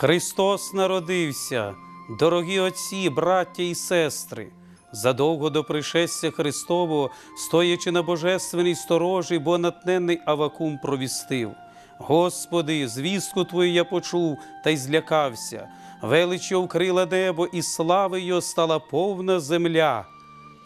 Христос народився, дорогі отці, браття і сестри. Задовго до пришестя Христового, стоячи на божественній сторожі, бо натненний Авакум провістив. Господи, звістку Твою я почув та й злякався. Величчю вкрила небо, і слави його стала повна земля.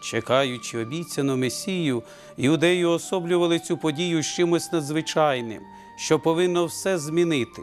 Чекаючи обіцяну Месію, іудеї особлювали цю подію з чимось надзвичайним, що повинно все змінити.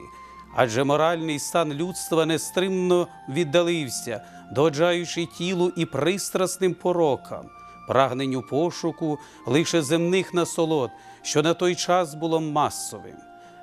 Адже моральний стан людства нестримно віддалився, доджаючи тілу і пристрасним порокам, прагненню пошуку лише земних насолод, що на той час було масовим.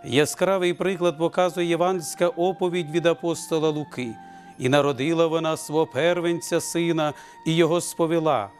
Яскравий приклад показує євангельська оповідь від апостола Луки. І народила вона свого первенця сина, і його сповела,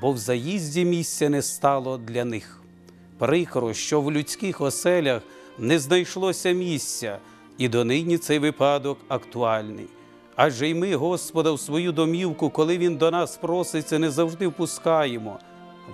бо в заїзді місця не стало для них. Прикро, що в людських оселях не знайшлося місця, і донині цей випадок актуальний. Адже й ми Господа в свою домівку, коли Він до нас проситься, не завжди впускаємо,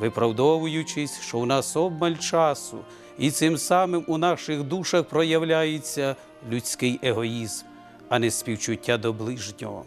виправдовуючись, що у нас обмаль часу, і цим самим у наших душах проявляється людський егоїзм, а не співчуття до ближнього.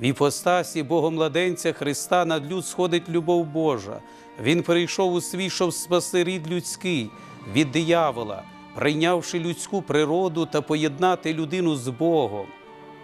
В іпостасі Богомладенця Христа над люд сходить любов Божа. Він прийшов у світ, щоб спаси рід людський від диявола, прийнявши людську природу та поєднати людину з Богом.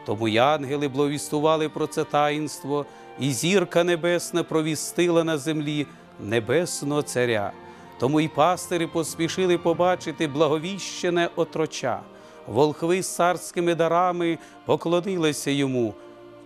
Тому й ангели благовістували про це таїнство, і зірка небесна провістила на землі небесного царя. Тому й пастирі поспішили побачити благовіщене отроча. Волхви з царськими дарами поклонилися йому.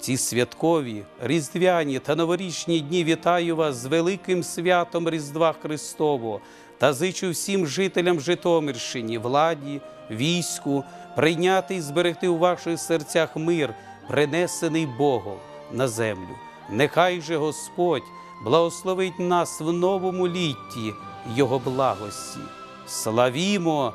Ці святкові, різдвяні та новорічні дні вітаю вас з великим святом Різдва Христового та зичу всім жителям Житомирщині, владі, війську, прийняти і зберегти у ваших серцях мир, принесений Богом на землю. Нехай же Господь благословить нас в новому літті Його благості. Славімо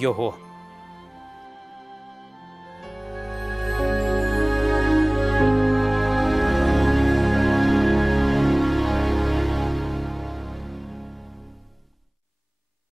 Його!